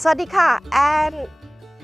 Swadika and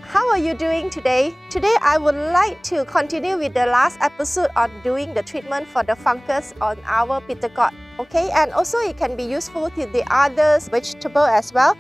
how are you doing today? Today I would like to continue with the last episode on doing the treatment for the fungus on our bitter. Okay, and also it can be useful to the others vegetable as well.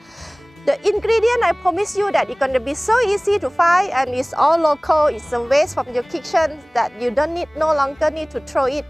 The ingredient I promise you that it's gonna be so easy to find and it's all local. It's a waste from your kitchen that you don't need no longer need to throw it.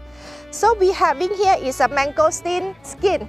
So we having here is a mangosteen skin,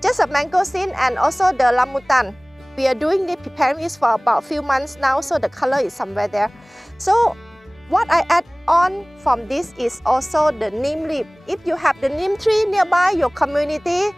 just a mangosteen and also the rambutan. We are doing the preparing for about few months now, so the color is somewhere there. So what I add on from this is also the neem leaf. If you have the neem tree nearby your community,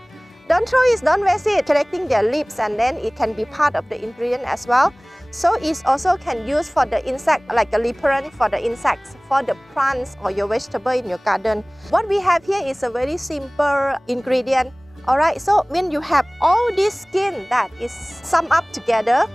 don't throw it, don't waste it, collecting their leaves and then it can be part of the ingredient as well. So it also can use for the insect, like a repellent for the insects, for the plants or your vegetable in your garden. What we have here is a very simple ingredient. Alright, so when you have all this skin that is summed up together,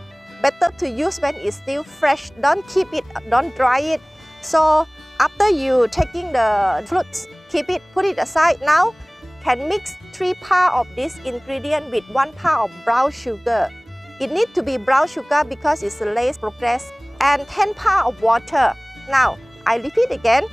better to use when it's still fresh. Don't keep it, don't dry it. So after you taking the fruits, keep it, put it aside. Now can mix 3 part of this ingredient with 1 part of brown sugar. It need to be brown sugar because it's less progress and 10 part of water. Now, I repeat again,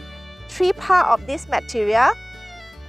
3 part of this material,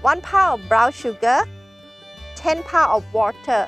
1 part of brown sugar, 10 part of water.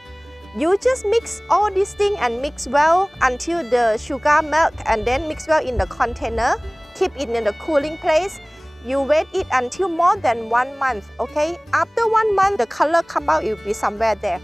You just mix all these things and mix well until the sugar melt and then mix well in the container. Keep it in the cooling place you wait it until more than one month, okay? After one month, the color come out, it will be somewhere there.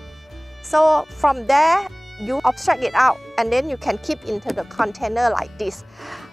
So from there, you abstract it out and then you can keep into the container like this.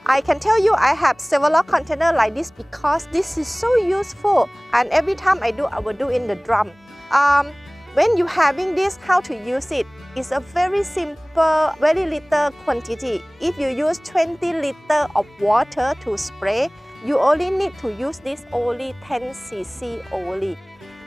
I can tell you I have several container like this because this is so useful and every time I do, I will do in the drum. Um, when you having this, how to use it? It's a very simple, very little quantity. If you use 20 liter of water to spray, you only need to use this only 10 cc only.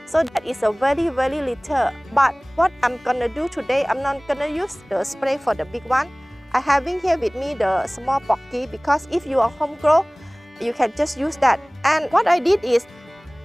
So that is a very, very little. But what I'm gonna do today, I'm not gonna use the spray for the big one. I having here with me the small pocky because if you are home grow, you can just use that. And what I did is,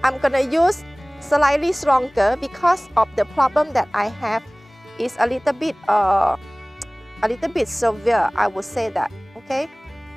I'm gonna use slightly stronger because of the problem that I have is a little bit uh, a little bit severe, I would say that, okay?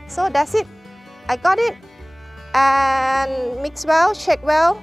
So that's it. I got it and mix well, shake well.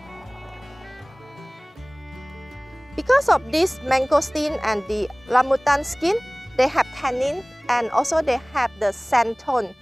Because of this mangosteen and the rambutan skin, they have tannin and also they have the xanthone.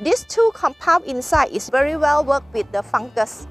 These two compound inside is very well work with the fungus.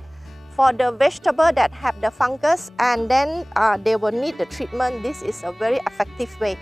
For the vegetable that have the fungus and then uh, they will need the treatment, this is a very effective way.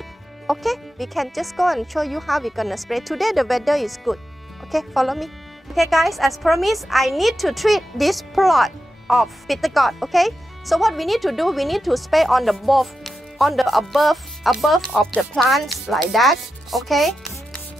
Okay, we can just go and show you how we're gonna spray. Today the weather is good. Okay, follow me. Okay guys, as promised, I need to treat this plot of bitter gourd, okay? So what we need to do, we need to spray on the both, on the above, above of the plants like that, okay?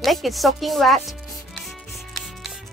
Make it soaking wet.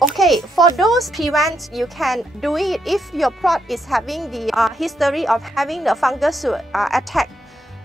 Okay, for those prevents, you can do it if your plot is having the uh, history of having the fungus uh, attack.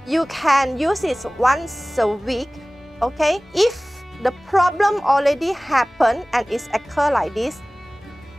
You can use it once a week, okay? If the problem already happened and it's occur like this.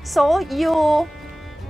So you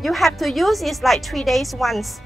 you have to use it like three days once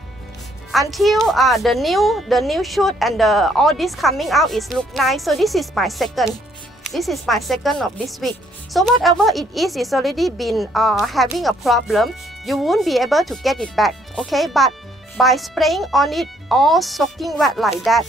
until uh, the new the new shoot and the all this coming out is look nice. So this is my second. This is my second of this week. So whatever it is, it's already been uh, having a problem. You won't be able to get it back. Okay, but by spraying on it all soaking wet like that,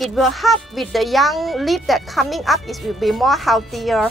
it will help with the young leaf that coming up, it will be more healthier.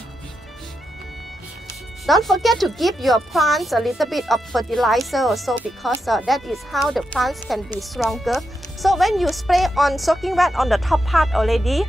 Don't forget to give your plants a little bit of fertilizer also because uh, that is how the plants can be stronger. So when you spray on soaking wet on the top part already,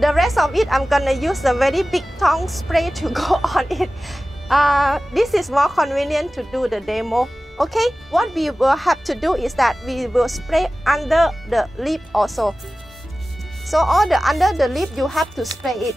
the rest of it I'm gonna use a very big tongue spray to go on it. Uh, this is more convenient to do the demo. Okay, what we will have to do is that we will spray under the lip also. So all the under the lip you have to spray it.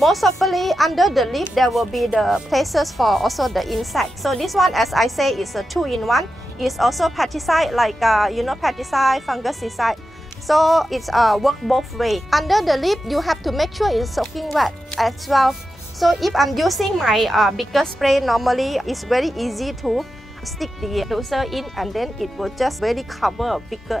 Most probably under the lip there will be the places for also the insect. So this one as I say is a two-in-one. It's also pesticide like uh, you know pesticide, fungicide So it's uh, work both way. Under the lip, you have to make sure it's soaking wet as well. So if I'm using my uh, bigger spray, normally it's very easy to stick the doser in and then it will just really cover a bigger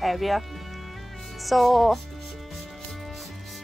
area. So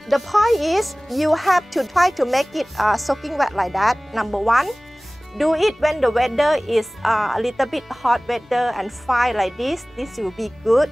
the point is you have to try to make it uh, soaking wet like that, number one. Do it when the weather is uh, a little bit hot weather and fine like this. This will be good.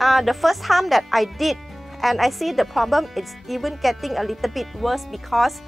Uh, the first time that I did and I see the problem is even getting a little bit worse because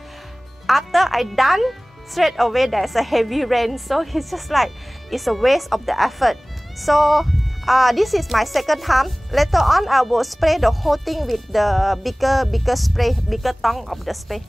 after I done straight away there's a heavy rain so it's just like it's a waste of the effort so uh, this is my second time. Later on I will spray the whole thing with the bigger bigger spray bigger tongue of the spray.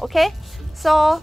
Okay? So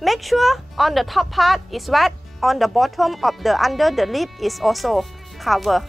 make sure on the top part is wet. On the bottom of the under the lip is also covered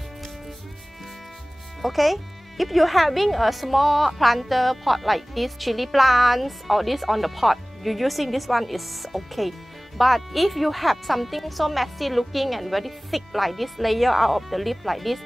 okay? If you're having a small planter pot like this chili plants or this on the pot you using this one is okay but if you have something so messy looking and very thick like this layer out of the lip like this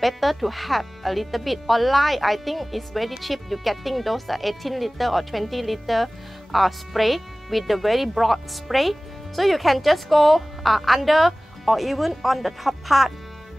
better to have a little bit. Online i think it's very cheap. You getting those uh, 18 liter or 20 liter uh, spray with the very broad spray. So you can just go uh, under or even on the top part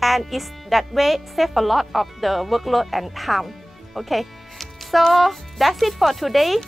and it's that way save a lot of the workload and time okay. So that's it for today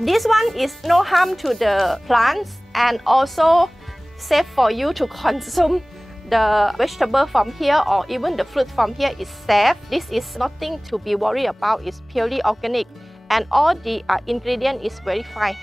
this one is no harm to the plants and also safe for you to consume the vegetable from here or even the fruit from here is safe. This is nothing to be worried about. It's purely organic and all the uh, ingredient is very fine.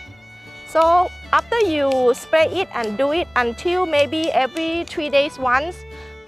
So after you spray it and do it until maybe every three days once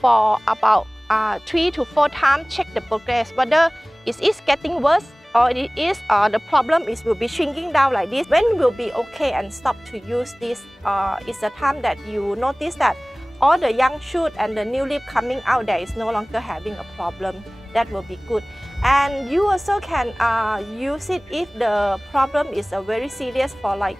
for about uh, three to four times, check the progress whether it is getting worse or it is uh, the problem is will be shrinking down like this. When will be okay and stop to use this uh, is the time that you notice that all the young shoot and the new leaf coming out there is no longer having a problem. That will be good. And you also can uh, use it if the problem is uh, very serious for like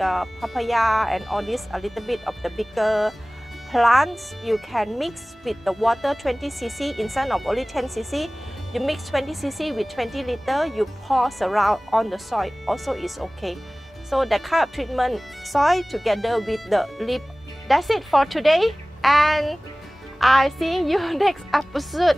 uh, papaya and all this a little bit of the bigger plants. You can mix with the water 20 cc instead of only 10 cc you mix 20 cc with 20 liter, you pour around on the soil, also is okay. So that kind of treatment, soil together with the leaf. That's it for today, and I see you next episode.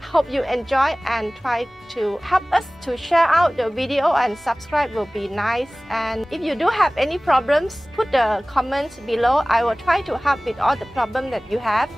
Hope you enjoy and try to help us to share out the video and subscribe will be nice. And if you do have any problems, put the comments below. I will try to help with all the problem that you have.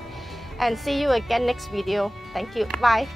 And see you again next video. Thank you. Bye.